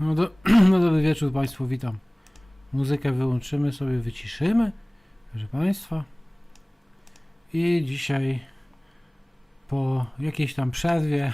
No, do, no dobry wieczór Państwu, witam. Muzykę wyłączymy sobie, wyciszymy, proszę Państwa. I dzisiaj po jakiejś tam przerwie,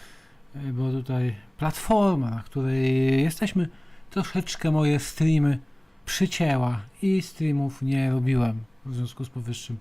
bo tutaj platforma, na której jesteśmy, troszeczkę moje streamy przycięła i streamów nie robiłem w związku z powyższym.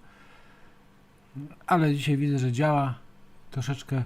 Ale dzisiaj widzę, że działa. Troszeczkę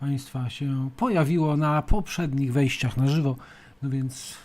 Państwa się pojawiło na poprzednich wejściach na żywo, no więc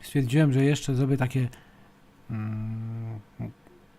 stwierdziłem, że jeszcze zrobię takie mm,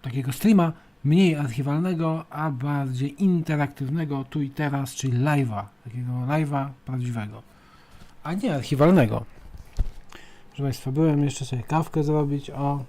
takiego streama mniej archiwalnego, a bardziej interaktywnego tu i teraz, czyli live'a, takiego live'a prawdziwego, a nie archiwalnego. Proszę Państwa, byłem jeszcze sobie kawkę zrobić, o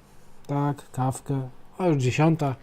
tak, kawkę, a już dziesiąta,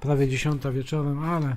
prawie dziesiąta wieczorem, ale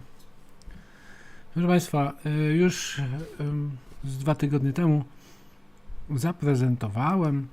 Proszę Państwa, y, już z dwa tygodnie temu zaprezentowałem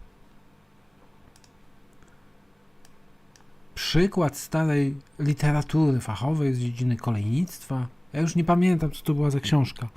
przykład starej literatury fachowej z dziedziny kolejnictwa. Ja już nie pamiętam, co to była za książka.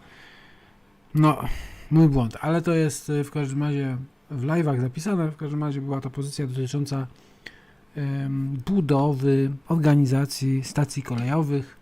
No, mój błąd, ale to jest y, w każdym razie w live'ach zapisane. W każdym razie była to pozycja dotycząca budowy organizacji stacji kolejowych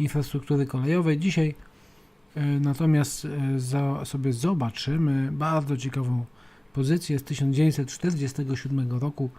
infrastruktury kolejowej. Dzisiaj e, natomiast e, za, sobie zobaczymy bardzo ciekawą pozycję z 1947 roku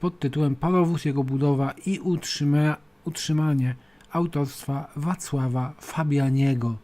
pod tytułem Parowóz, jego budowa i utrzyma, utrzymanie autorstwa Wacława Fabianiego.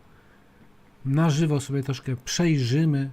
Na żywo sobie troszkę przejrzymy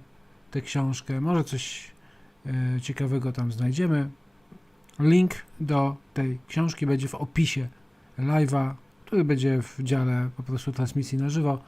tę książkę, może coś e, ciekawego tam znajdziemy. Link do tej książki będzie w opisie live'a który będzie w dziale po prostu transmisji na żywo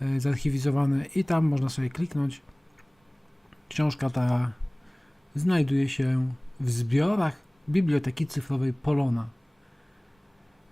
e, zarchiwizowany i tam można sobie kliknąć. Książka ta znajduje się w zbiorach Biblioteki Cyfrowej Polona.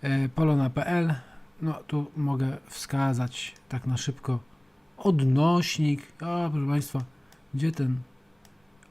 E, Polona.pl No tu mogę wskazać tak na szybko odnośnik. O, proszę Państwa, gdzie ten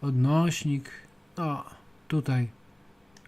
odnośnik? O, tutaj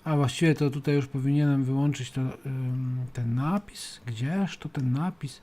a właściwie to tutaj już powinienem wyłączyć to, ten napis. Gdzież to ten napis?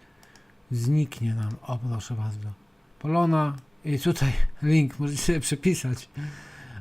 Zniknie nam. O, proszę bardzo. Polona i tutaj link możecie sobie przepisać.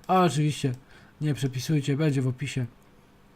A oczywiście nie przepisujcie, będzie w opisie.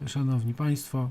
Szanowni Państwo.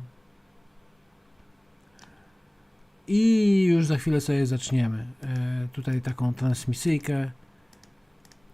I już za chwilę sobie zaczniemy. E, tutaj taką transmisyjkę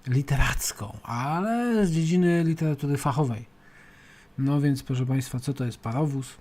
literacką, ale z dziedziny literatury fachowej. No więc proszę Państwa, co to jest parowóz?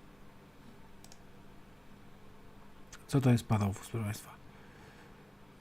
Co to jest parowóz, proszę Państwa?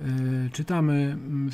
Yy, czytamy mm,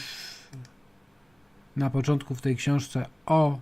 na początku w tej książce o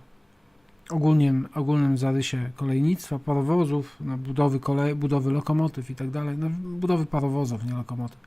ogólnym, ogólnym zarysie kolejnictwa, parowozów, no, budowy, kolej, budowy lokomotyw i tak dalej, no, budowy parowozów, nie lokomotyw.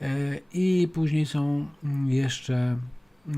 Yy, I później są mm, jeszcze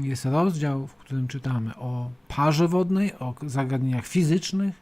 jest rozdział, w którym czytamy o parze wodnej, o zagadnieniach fizycznych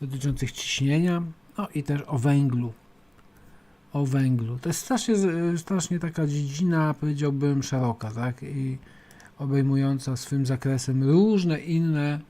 dotyczących ciśnienia, no i też o węglu. O węglu. To jest strasznie, strasznie taka dziedzina, powiedziałbym, szeroka, tak? I obejmująca swym zakresem różne inne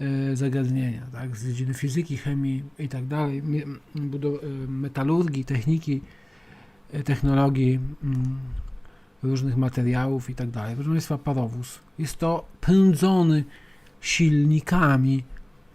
e, zagadnienia, tak? Z dziedziny fizyki, chemii i tak dalej, e, metalurgii, techniki, e, technologii, mm, różnych materiałów i tak dalej. Proszę Państwa, parowóz. Jest to pędzony silnikami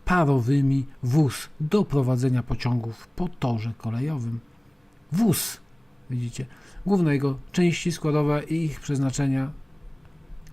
parowymi wóz do prowadzenia pociągów po torze kolejowym. Wóz, widzicie. Główne jego części składowe i ich przeznaczenia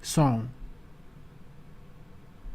są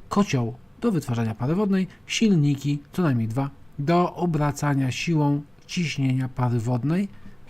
kocioł do wytwarzania pary wodnej, silniki, co najmniej dwa, do obracania siłą ciśnienia pary wodnej,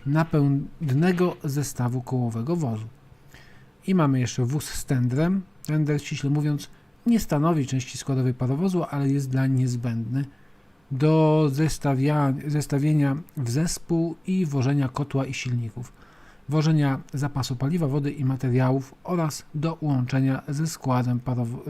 napędnego zestawu kołowego wozu. I mamy jeszcze wóz z tendrem. Tender, ściśle mówiąc, nie stanowi części składowej parowozu, ale jest dla niezbędny do zestawia, zestawienia w zespół i wożenia kotła i silników, wożenia zapasu paliwa, wody i materiałów oraz do łączenia ze składem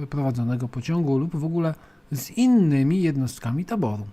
prowadzonego pociągu lub w ogóle z innymi jednostkami taboru.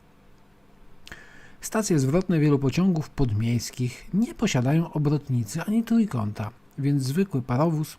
Stacje zwrotne wielu pociągów podmiejskich nie posiadają obrotnicy ani trójkąta, więc zwykły parowóz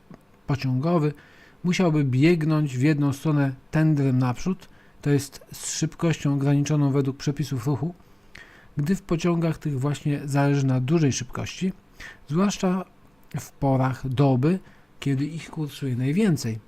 pociągowy musiałby biegnąć w jedną stronę tendrem naprzód, to jest z szybkością ograniczoną według przepisów ruchu, gdy w pociągach tych właśnie zależy na dużej szybkości, zwłaszcza w porach doby, kiedy ich kursuje najwięcej.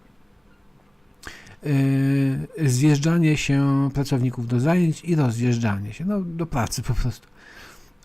Yy, zjeżdżanie się pracowników do zajęć i rozjeżdżanie się, no do pracy po prostu.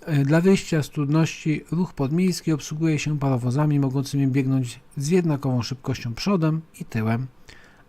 Yy, Dla wyjścia z trudności ruch podmiejski obsługuje się parowozami mogącymi biegnąć z jednakową szybkością przodem i tyłem,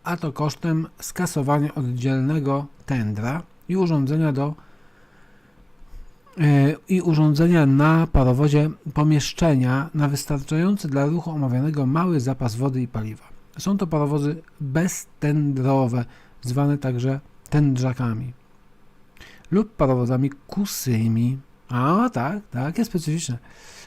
a to kosztem skasowania oddzielnego tendra i urządzenia do yy, i urządzenia na parowozie pomieszczenia na wystarczający dla ruchu omawianego mały zapas wody i paliwa. Są to parowozy beztendrowe, zwane także tędrzakami lub parowozami kusymi. A tak, takie specyficzne.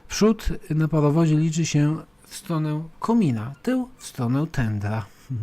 Przód na parowozie liczy się w stronę komina, tył w stronę tędra.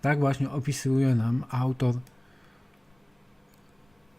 Tak właśnie opisuje nam autor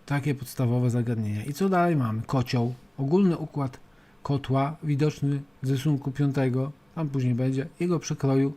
takie podstawowe zagadnienia. I co dalej mamy? Kocioł, ogólny układ kotła, widoczny z rysunku piątego, tam później będzie, jego przekroju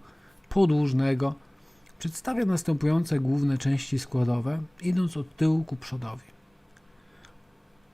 podłużnego, przedstawia następujące główne części składowe, idąc od tyłu ku przodowi.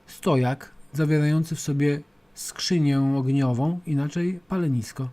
Stojak, zawierający w sobie skrzynię ogniową, inaczej palenisko.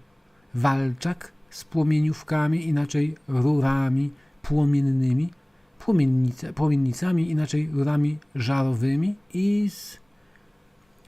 Walczak z płomieniówkami, inaczej rurami płomiennymi, płomiennice, płomiennicami, inaczej rurami żarowymi i z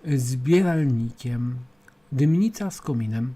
zbieralnikiem. Dymnica z kominem.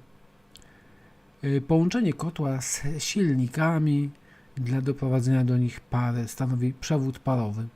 Y, Połączenie kotła z silnikami dla doprowadzenia do nich pary stanowi przewód parowy.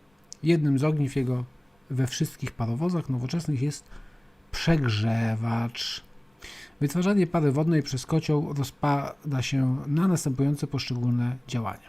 Jednym z ogniw jego we wszystkich parowozach nowoczesnych jest przegrzewacz. Wytwarzanie pary wodnej przez kocioł rozpada się na następujące poszczególne działania.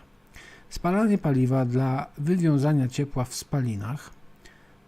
Spalanie paliwa dla wywiązania ciepła w spalinach,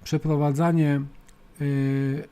przeprowadzanie y,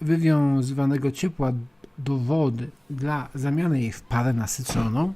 wywiązywanego ciepła do wody dla zamiany jej w parę nasyconą,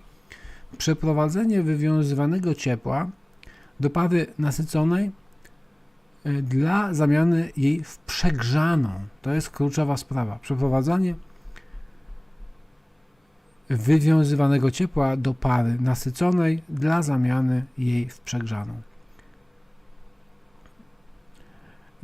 przeprowadzenie wywiązywanego ciepła do pary nasyconej y, dla zamiany jej w przegrzaną. To jest kluczowa sprawa. Przeprowadzanie wywiązywanego ciepła do pary nasyconej dla zamiany jej w przegrzaną.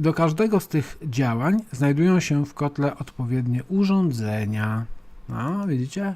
Do każdego z tych działań znajdują się w kotle odpowiednie urządzenia. No, widzicie?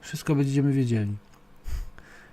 Wszystko będziemy wiedzieli.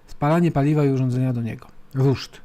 Spalanie paliwa i urządzenia do niego. Ruszt.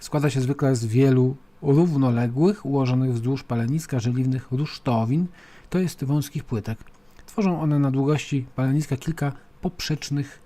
Składa się zwykle z wielu równoległych, ułożonych wzdłuż paleniska żeliwnych rusztowin, to jest wąskich płytek. Tworzą one na długości paleniska kilka poprzecznych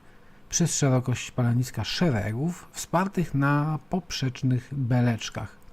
przez szerokość paleniska szeregów, wspartych na poprzecznych beleczkach.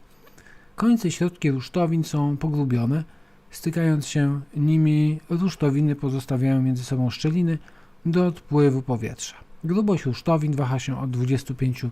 Końce i środki rusztowin są pogrubione, stykając się nimi rusztowiny pozostawiają między sobą szczeliny do odpływu powietrza. Grubość rusztowin waha się od 25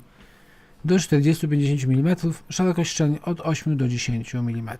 do 40-50 mm, szerokość szczelin od 8 do 10 mm.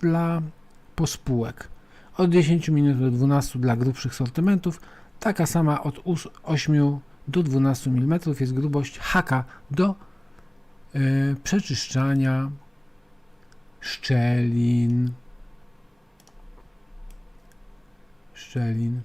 Dla pospółek od 10 mm do 12 dla grubszych sortymentów, taka sama od 8 do 12 mm jest grubość haka do y, przeczyszczania szczelin. Szczelin.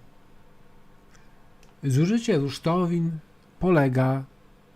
Zużycie rusztowin polega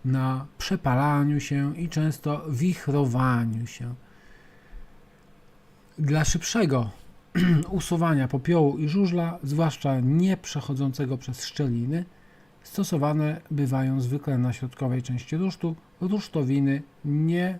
na przepalaniu się i często wichrowaniu się. Dla szybszego usuwania popiołu i żużla, zwłaszcza nie przechodzącego przez szczeliny, stosowane bywają zwykle na środkowej części rusztu rusztowiny nie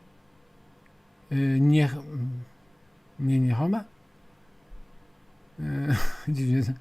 y, nie nie niechome Y, dziwnie.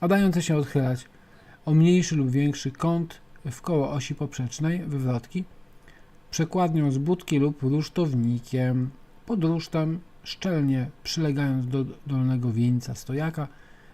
A się odchylać. O mniejszy lub większy kąt w koło osi poprzecznej wywrotki. Przekładnią z budki lub rusztownikiem. Pod rusztem szczelnie przylegając do dolnego wieńca stojaka,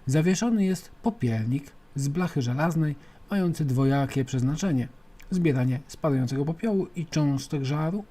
zawieszony jest popielnik z blachy żelaznej, mający dwojakie przeznaczenie. Zbieranie spadającego popiołu i cząstek żaru,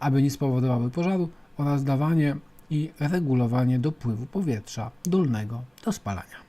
aby nie spowodowały pożaru, oraz dawanie i regulowanie dopływu powietrza dolnego do spalania.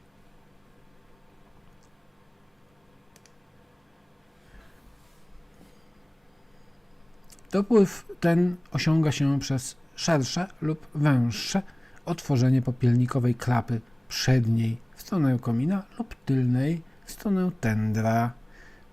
Dopływ ten osiąga się przez szersze lub węższe otworzenie popielnikowej klapy przedniej w stronę komina lub tylnej w stronę tendra.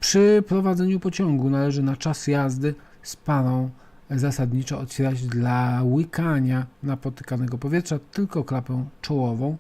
Przy prowadzeniu pociągu należy na czas jazdy z parą zasadniczo otwierać dla łykania napotykanego powietrza tylko klapę czołową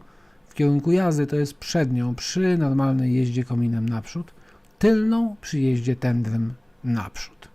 w kierunku jazdy, to jest przednią przy normalnej jeździe kominem naprzód tylną przy jeździe tędrem naprzód.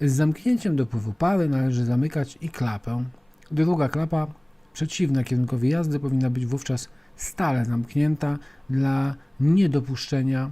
Z zamknięciem dopływu pary należy zamykać i klapę. Druga klapa przeciwna kierunkowi jazdy powinna być wówczas stale zamknięta dla niedopuszczenia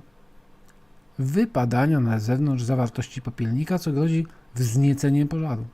wypadania na zewnątrz zawartości popielnika, co grozi wznieceniem pożaru.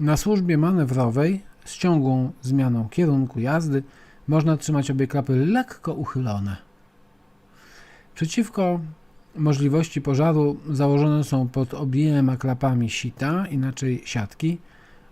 Na służbie manewrowej z ciągłą zmianą kierunku jazdy można trzymać obie klapy lekko uchylone. Przeciwko możliwości pożaru założone są pod obiema klapami sita, inaczej siatki,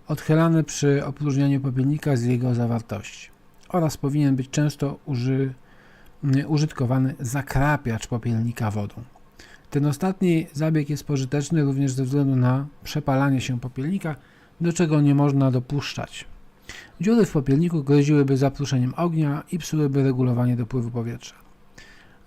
odchylane przy opróżnianiu popielnika z jego zawartości. Oraz powinien być często uży, nie, użytkowany zakrapiacz popielnika wodą. Ten ostatni zabieg jest pożyteczny również ze względu na przepalanie się popielnika, do czego nie można dopuszczać. Dziury w popielniku groziłyby zapruszeniem ognia i psułyby regulowanie dopływu powietrza.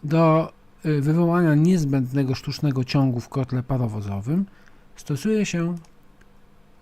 Do y, wywołania niezbędnego sztucznego ciągu w kotle parowozowym stosuje się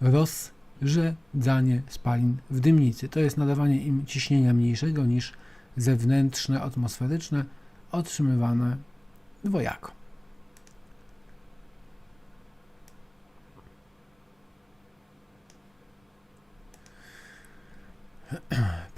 rozrzedzanie spalin w dymnicy. To jest nadawanie im ciśnienia mniejszego niż zewnętrzne, atmosferyczne, otrzymywane dwojako.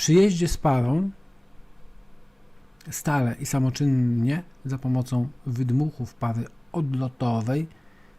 Przy jeździe z parą stale i samoczynnie za pomocą wydmuchów pary odlotowej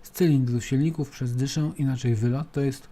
z cylindrów silników przez dyszę, inaczej wylot, to jest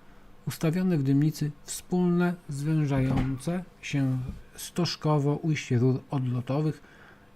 ustawione w dymnicy wspólne zwężające się stożkowo ujście rur odlotowych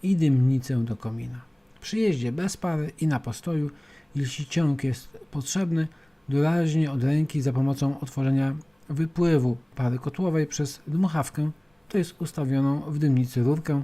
i dymnicę do komina. Przy jeździe bez pary i na postoju, jeśli ciąg jest potrzebny, doraźnie od ręki za pomocą otworzenia wypływu pary kotłowej przez dmuchawkę, to jest ustawioną w dymnicy rurkę,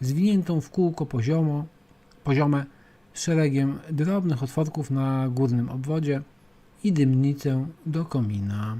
zwiniętą w kółko poziomo, poziome szeregiem drobnych otworków na górnym obwodzie i dymnicę do komina.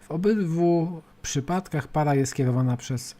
W obydwu przypadkach para jest kierowana przez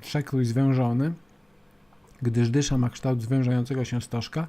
przekrój zwężony, gdyż dysza ma kształt zwężającego się stożka,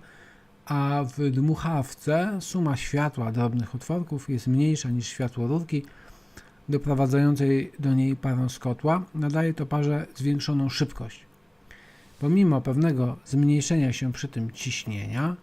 a w dmuchawce suma światła drobnych otworków jest mniejsza niż światło rurki doprowadzającej do niej parę z kotła. Nadaje to parze zwiększoną szybkość. Pomimo pewnego zmniejszenia się przy tym ciśnienia,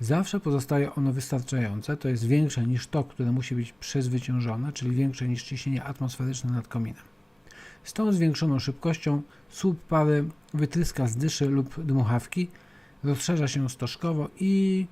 zawsze pozostaje ono wystarczające, to jest większe niż to, które musi być przezwyciężone, czyli większe niż ciśnienie atmosferyczne nad kominem. Z tą zwiększoną szybkością słup pary wytryska z dyszy lub dmuchawki, rozszerza się stożkowo i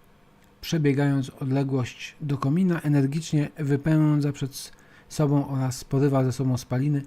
przebiegając odległość do komina energicznie wypędza przed sobą oraz porywa ze sobą spaliny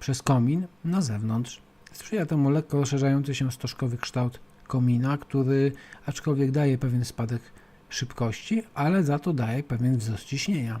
przez komin na zewnątrz. Sprzyja temu lekko rozszerzający się stożkowy kształt komina, który aczkolwiek daje pewien spadek szybkości, ale za to daje pewien wzrost ciśnienia.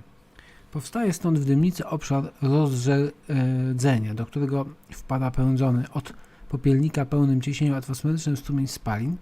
Powstaje stąd w dymnicy obszar rozrzedzenia, do którego wpada pędzony od popielnika pełnym ciśnieniem atmosferycznym strumień spalin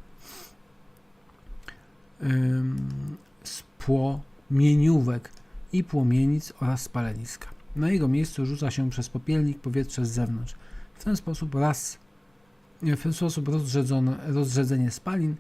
z płomieniówek i płomienic oraz spaleniska. Na jego miejscu rzuca się przez popielnik powietrze z zewnątrz. W ten sposób raz w ten sposób rozrzedzenie spalin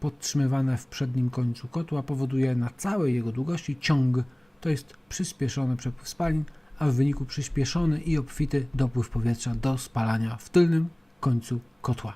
podtrzymywane w przednim końcu kotła powoduje na całej jego długości ciąg, to jest przyspieszony przepływ spalin, a w wyniku przyspieszony i obfity dopływ powietrza do spalania w tylnym końcu kotła.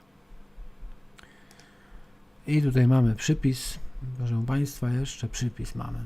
I tutaj mamy przypis, proszę Państwa, jeszcze przypis mamy.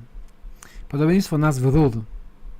Podobieństwo nazw rur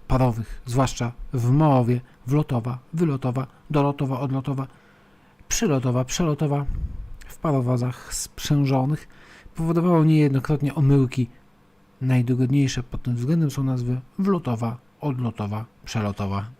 parowych, zwłaszcza w mowie, wlotowa, wylotowa, dolotowa, odlotowa, przylotowa, przelotowa w parowozach sprzężonych powodowało niejednokrotnie omyłki. Najdogodniejsze pod tym względem są nazwy wlotowa, odlotowa, przelotowa.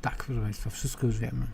Tak, proszę Państwa, wszystko już wiemy.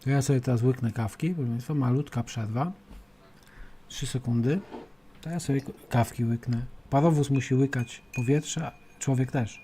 To ja sobie teraz łyknę kawki, proszę Państwa, malutka przerwa. 3 sekundy. To ja sobie kawki łyknę. Parowóz musi łykać powietrze, człowiek też.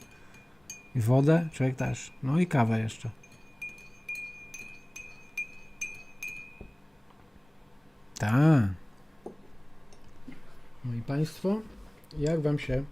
I wodę, człowiek też. No i kawę jeszcze. Tak. Moi Państwo, jak Wam się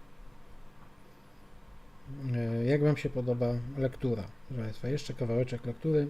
E, jak Wam się podoba lektura. Proszę Państwa, jeszcze kawałeczek lektury.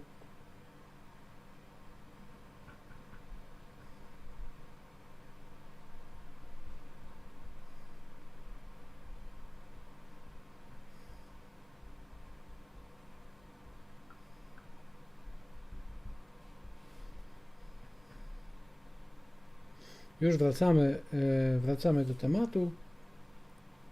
Już wracamy, e, wracamy do tematu.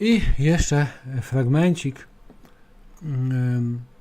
I jeszcze fragmencik.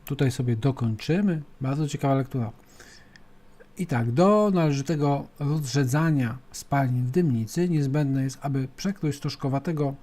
Tutaj sobie dokończymy. Bardzo ciekawa lektura. I tak, do należytego rozrzedzania spalin w dymnicy niezbędne jest, aby przekrój stożkowatego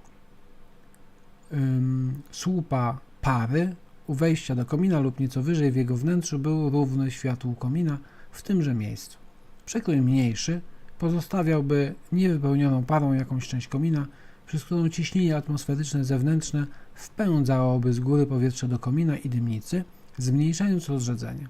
ym, słupa pary u wejścia do komina lub nieco wyżej w jego wnętrzu był równy światłu komina w tymże miejscu. Przekrój mniejszy pozostawiałby niewypełnioną parą jakąś część komina, przez którą ciśnienie atmosferyczne zewnętrzne wpędzałoby z góry powietrze do komina i dymnicy, zmniejszając rozrzedzenie.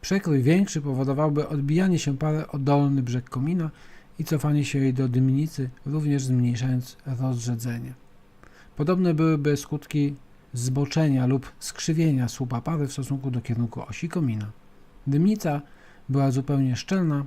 Przekrój większy powodowałby odbijanie się pary o dolny brzeg komina i cofanie się jej do dymnicy, również zmniejszając rozrzedzenie. Podobne byłyby skutki zboczenia lub skrzywienia słupa pary w stosunku do kierunku osi komina. Dymnica była zupełnie szczelna,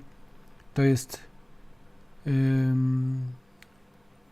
to jest ym,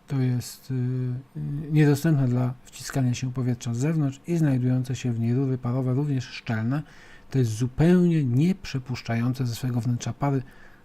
to jest yy, niedostępna dla wciskania się powietrza z zewnątrz i znajdujące się w niej rury parowe również szczelne, to jest zupełnie nieprzepuszczające ze swego wnętrza pary,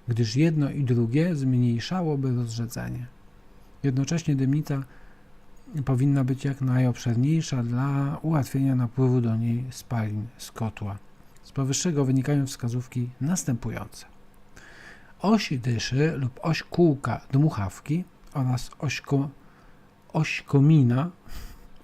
gdyż jedno i drugie zmniejszałoby rozrzedzenie. Jednocześnie dymnica powinna być jak najobszerniejsza dla ułatwienia napływu do niej spalin z kotła. Z powyższego wynikają wskazówki następujące. Oś dyszy lub oś kółka dmuchawki oraz oś, ko, oś komina,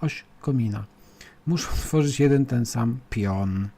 oś komina muszą tworzyć jeden ten sam pion.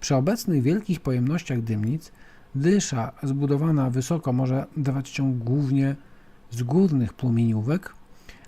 Przy obecnych wielkich pojemnościach dymnic dysza zbudowana wysoko może dawać ciąg głównie z górnych płomieniówek,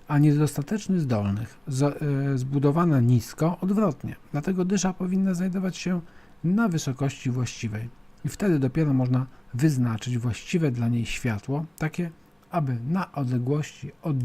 a niedostateczny z dolnych, z, e, zbudowana nisko odwrotnie. Dlatego dysza powinna znajdować się na wysokości właściwej. I wtedy dopiero można wyznaczyć właściwe dla niej światło, takie aby na odległości od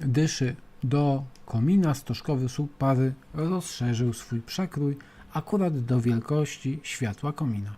dyszy do komina stożkowy słup pary rozszerzył swój przekrój akurat do wielkości światła komina.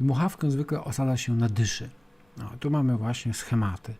Dmuchawkę zwykle osada się na dyszy. No, tu mamy właśnie schematy.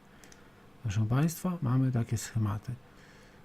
Proszę Państwa, mamy takie schematy.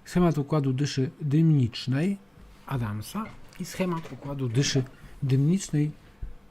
Schemat układu dyszy dymnicznej Adamsa i schemat układu dyszy dymnicznej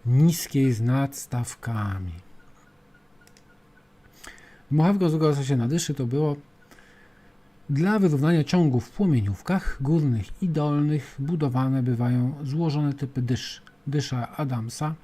niskiej z nadstawkami. Dmuchawka zwykła się na dyszy to było dla wyrównania ciągów w płomieniówkach górnych i dolnych budowane bywają złożone typy dysz. Dysza Adamsa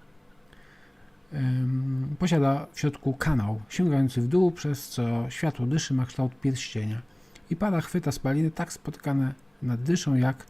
ym, posiada w środku kanał sięgający w dół, przez co światło dyszy ma kształt pierścienia i para chwyta spaliny tak spotykane nad dyszą, jak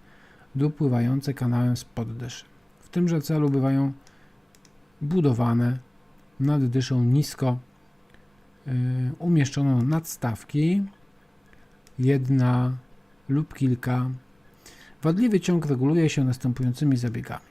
dopływające kanałem spod dyszy. W tymże celu bywają budowane nad dyszą nisko umieszczono nadstawki, jedna lub kilka. Wadliwy ciąg reguluje się następującymi zabiegami.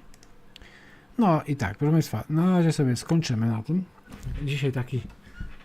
No i tak, proszę Państwa, na razie sobie skończymy na tym. Dzisiaj taki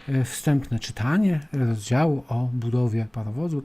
e, wstępne czytanie rozdziału o budowie parowozu.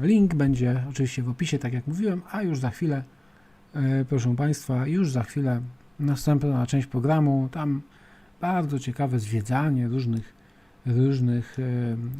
Link będzie oczywiście w opisie, tak jak mówiłem, a już za chwilę, e, proszę Państwa, już za chwilę następna część programu. Tam bardzo ciekawe zwiedzanie różnych, różnych e,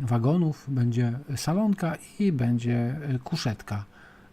wagonów. Będzie salonka i będzie e, kuszetka,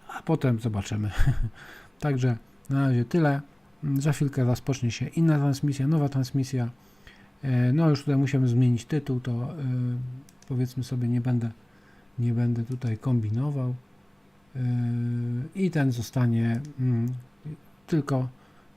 a potem zobaczymy. Także na razie tyle. Za chwilkę rozpocznie się inna transmisja, nowa transmisja. E, No już tutaj musimy zmienić tytuł, to powiedzmy sobie nie będę, nie będę tutaj kombinował. I ten zostanie mm, tylko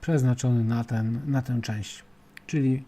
przeznaczony na, ten, na tę część, czyli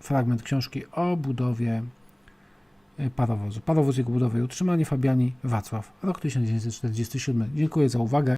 fragment książki o budowie e, parowozu. Parowóz jego budowy i utrzymanie Fabiani Wacław, rok 1947. Dziękuję za uwagę.